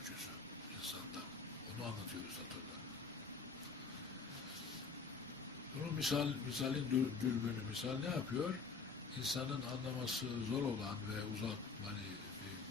ölçüsü insanda. Onu anlatıyoruz hatırla. Bunun misal, misalin dür- dürbünü misal ne yapıyor? İnsanın anlaması zor olan ve uzak hani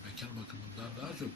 mekan bakımından daha çok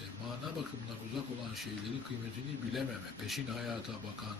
e, mana bakımından uzak olan şeylerin kıymetini bilememe, peşin hayata bakan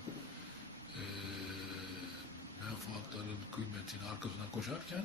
e, menfaatların kıymetini arkasına koşarken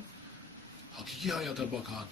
hakiki hayata bakan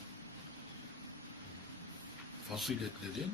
faziletlerin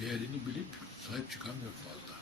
değerini bilip sahip çıkamıyor fazla.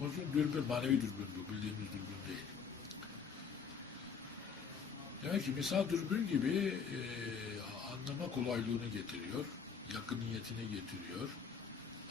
Onun için dürbün, manevi dürbün bu, bildiğimiz dürbün değil. Demek ki misal dürbün gibi e, anlama kolaylığını getiriyor, yakıniyetini getiriyor,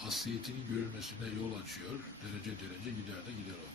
asliyetinin görülmesine yol açıyor, derece derece gider de gider o.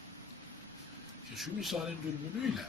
İşte şu misalin dürbünüyle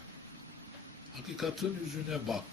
hakikatin yüzüne bak.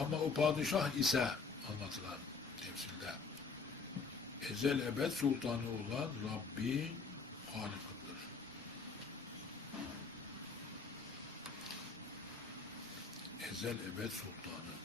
Ama o padişah ise anlatılan temsilde ezel ebed sultanı olan Rabbin Halık'ındır. Ezel ebed sultanı.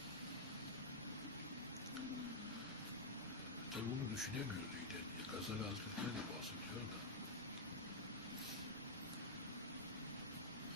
Tabi bunu düşünemiyordu. Gazali Hazretleri de bahsediyor da.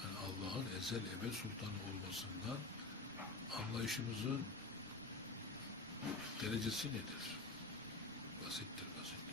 Yani Allah'ın ezel ebed sultanı olmasından anlayışımızın derecesi nedir? Basittir, basit.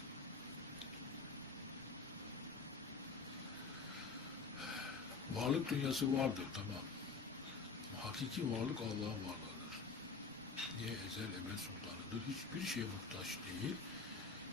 Varlık dünyası vardır, tamam. Hakiki varlık Allah'ın varlığıdır. Niye ezel ebed sultanıdır? Hiçbir şeye muhtaç değil.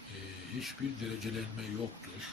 Ee, hiçbir derecelenme yoktur.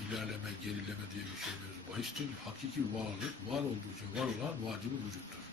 İlerleme, gerileme diye bir şey mevzu bahistir. Hakiki varlık, var oldukça var olan vacibi vücuttur.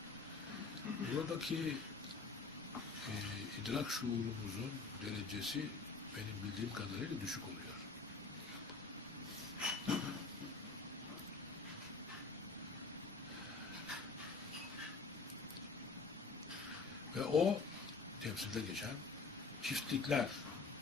Buradaki e, idrak şuurumuzun derecesi benim bildiğim kadarıyla düşük oluyor. Ve o temsilde geçen çiftlikler,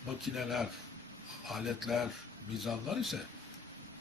makineler, aletler, mizanlar ise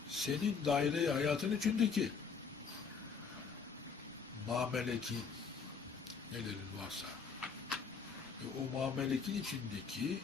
senin daire hayatın içindeki mamelekin nelerin varsa ve o muamelekin içindeki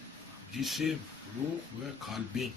cisim, ruh ve kalbin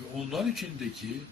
ve onlar içindeki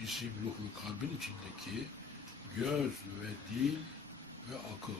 cisim, ruh ve kalbin içindeki göz ve dil ve akıl.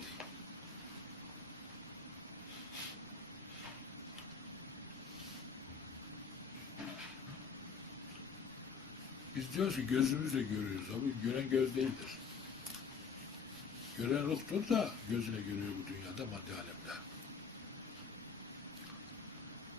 Biz diyoruz ki gözümüzle görüyoruz ama gören göz değildir. Gören ruhtur da gözüne görüyor bu dünyada madde alemde.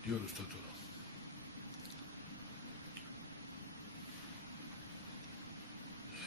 Diyor Üstad ona.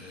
Ee,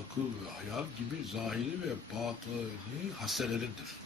akıl ve hayal gibi zahiri ve batını hasselerindir.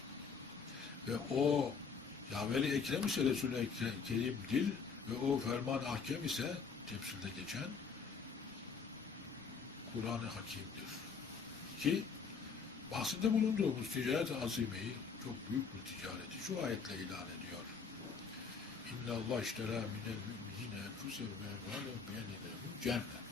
Ve o Yaveli Ekrem ise Resul-i Kerim'dir ve o ferman ahkem ise tefsirde geçen Kur'an-ı Hakim'dir. Ki bahsinde bulunduğumuz ticaret azimeyi çok büyük bir ticareti şu ayetle ilan ediyor. İnna Allah iştera minel müminine enfusehum ve emvalehum beyenelehum cennet.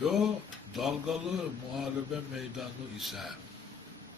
Ve o dalgalı muharebe meydanı ise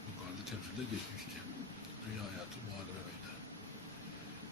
yukarıda temsilde geçmişti. Dünya hayatı muharebe meydanı.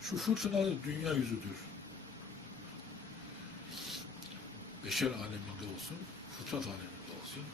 Şu fırtınalı dünya yüzüdür. Beşer aleminde olsun, fıtrat aleminde olsun,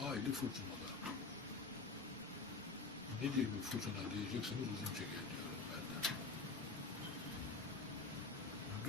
hayli fırtınalar. Nedir bu fırtına diyeceksiniz uzun çeker diyorum ben de.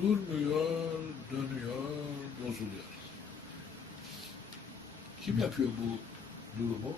Durmuyor, dönüyor, bozuluyor. Kim yapıyor bu durumu?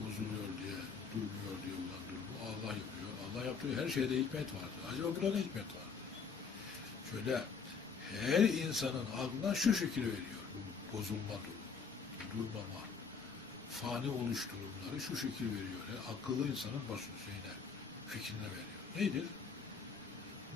Bozuluyor diye, durmuyor diye olan durumu. Allah yapıyor. Allah yaptığı her şeyde hikmet vardır. Acaba burada ne hikmet vardır? Şöyle her insanın aklına şu şekil veriyor. Bu bozulma durumu, durmama, fani oluş durumları şu şekil veriyor. Yani akıllı insanın başın şeyine, fikrine veriyor. Nedir?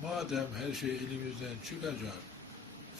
Madem her şey elimizden çıkacak,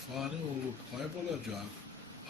fani olup kaybolacak,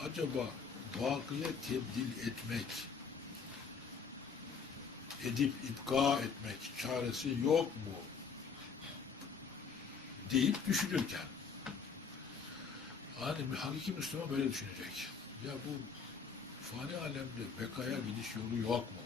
acaba vakıya tebdil etmek, edip ipka etmek çaresi yok mu? deyip düşünürken bir hakiki Müslüman böyle düşünecek. Ya bu fani alemde bekaya gidiş yolu yok mu?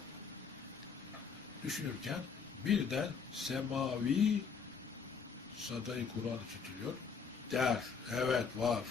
düşünürken birden semavi sadayı Kur'an işitiliyor. Der, evet var.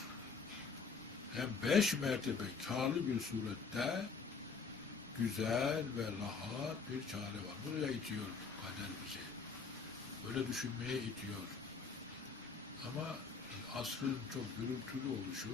Hem beş mertebe karlı bir surette güzel ve rahat bir çare var. Buraya itiyor kader bizi. Böyle düşünmeye itiyor. Ama asrın çok gürültülü oluşu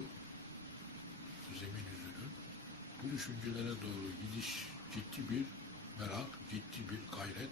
zemin yüzünün bu düşüncelere doğru gidiş ciddi bir merak, ciddi bir gayret,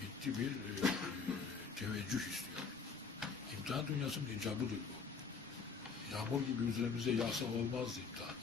ciddi bir e, e, teveccüh istiyor. İmtihan dünyasının icabıdır bu. Yağmur gibi üzerimize yağsa olmaz imtihan.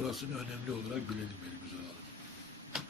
Orasını önemli olarak bilelim elimize alalım.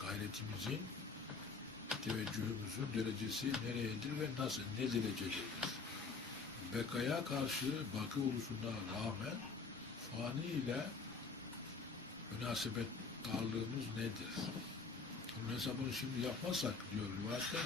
Gayretimizin, teveccühümüzün derecesi nereyedir ve nasıl, ne derecededir? Bekaya karşı bakı oluşuna rağmen fani ile münasebet darlığımız nedir? Bunun hesabını şimdi yapmazsak diyor rivayette,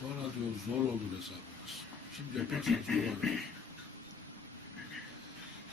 sonra diyor zor olur hesabımız. Şimdi yaparsanız kolay olur.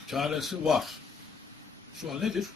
Çaresi var. Sual nedir?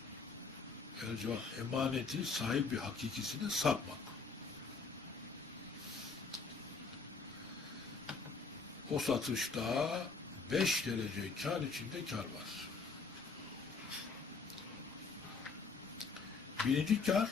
El cevap, emaneti sahip bir hakikisine satmak. O satışta beş derece kar içinde kar var. Birinci kar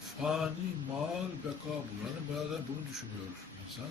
fani mal beka bulanı bazen bunu düşünüyor insan.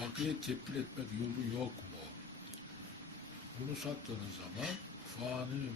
Bakiye tepkil etmek yolu yok mu? Bunu sattığınız zaman fani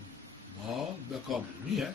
mal beka bulur. Niye?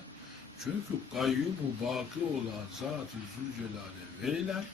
Çünkü kayyumu bakı olan Zat-ı Zülcelal'e verilen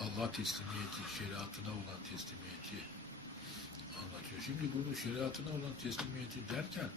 Allah teslimiyeti, şeriatına olan teslimiyeti anlatıyor. Şimdi bunu şeriatına olan teslimiyeti derken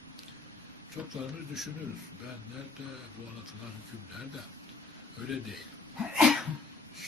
çoklarımız düşünürüz. Ben nerede, bu anlatılan hüküm nerede? Öyle değil.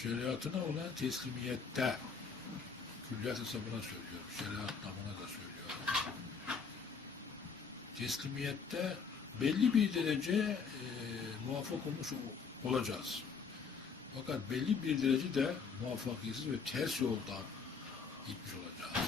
Şeriatına olan teslimiyette külliyat hesabına söylüyorum. Şeriat namına da söylüyorum. Teslimiyette belli bir derece e, muvaffak olmuş ol- olacağız. Fakat belli bir derece de muvaffakiyetsiz ve ters yoldan gitmiş olacağız.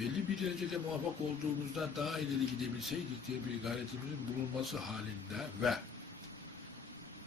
Belli bir derecede muvaffak olduğumuzda daha ileri gidebilseydik diye bir gayretimizin bulunması halinde ve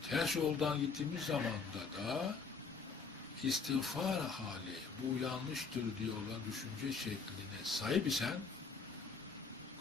ters yoldan gittiğimiz zamanda da istiğfar hali, bu yanlıştır diye olan düşünce şekline sahip isen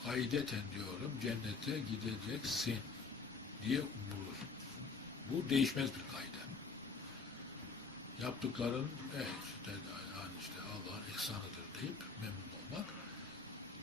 kaideten diyorum cennete gideceksin diye umulur. Bu değişmez bir kaide. Yaptıkların evet işte, yani işte Allah'ın ihsanıdır deyip memnun olmak.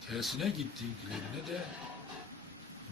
Tersine gittiklerine de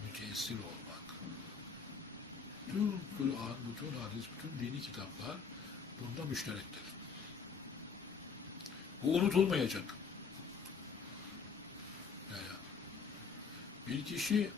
müteessir olmak. Bütün Kur'an, bütün hadis, bütün dini kitaplar bunda müşterektir. Bu unutulmayacak. Yani bir kişi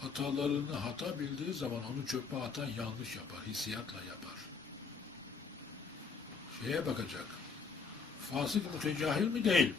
hatalarını hata bildiği zaman onu çöpe atan yanlış yapar, hissiyatla yapar. Şeye bakacak. Fasık mütecahil mi değil mi?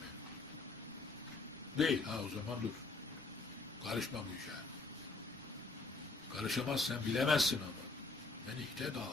Değil. Ha o zaman dur. Karışma bu işe. Karışamazsan bilemezsin ama. Ben ihteda.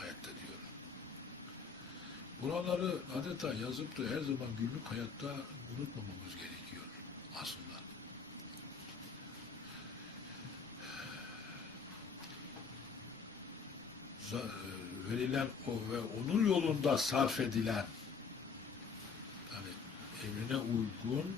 Ayette diyor. Buraları adeta yazıp da her zaman günlük hayatta unutmamamız gerekiyor aslında. e, verilen o ve onun yolunda sarf edilen emrine uygun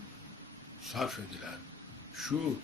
sarf edilen şu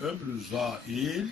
ömrü zail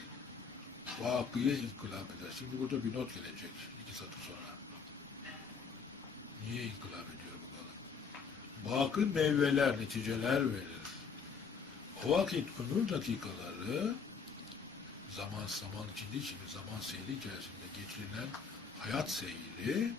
vakıya inkılap eder. Şimdi burada bir not gelecek iki satır sonra. Niye inkılap ediyor bakalım? Bakı meyveler, neticeler verir. O vakit ömür dakikaları zaman zaman içinde içinde zaman seyri içerisinde geçirilen hayat seyri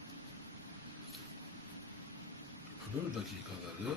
ömür dakikaları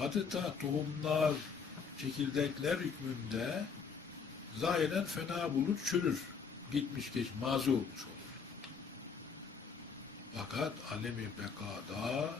adeta tohumlar, çekirdekler hükmünde zahiren fena bulur, çürür. Gitmiş geç, mazi olmuş olur. Fakat alemi bekada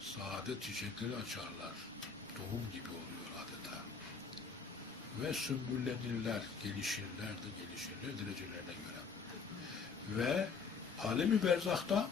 saadet çiçekleri açarlar. Tohum gibi oluyor adeta ve sümbüllenirler, gelişirler de gelişirler derecelerine göre. Ve alemi berzahta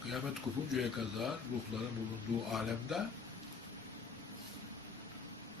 kıyamet kopuncaya kadar ruhların bulunduğu alemde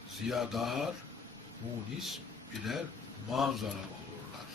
ziyadar, munis birer manzara olurlar.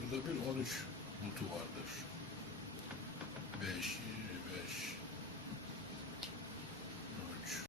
Burada bir 13 mutu vardır. 5, 5,